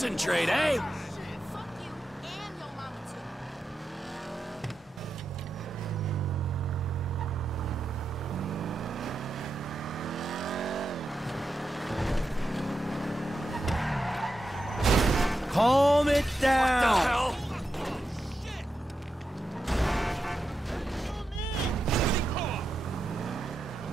Concentrate, eh?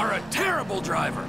Are a terrible driver.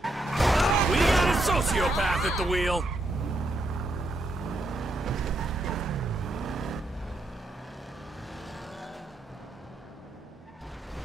We got a sociopath at the wheel.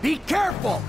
Be careful.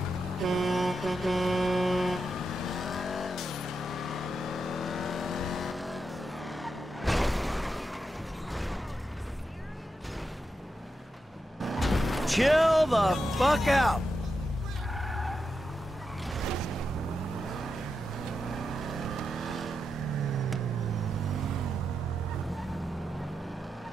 Chill the fuck out.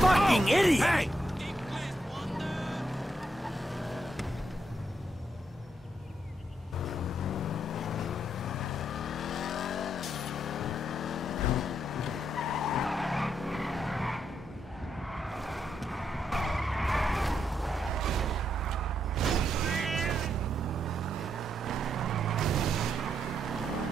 Fucking oh, idiot! Hey!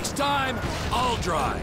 Next time, I'll drive.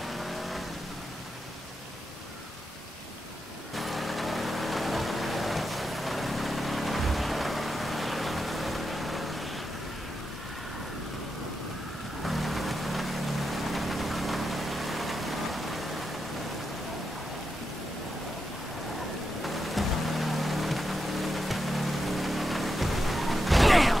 Damn!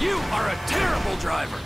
You are a terrible driver!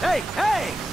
Hey, hey!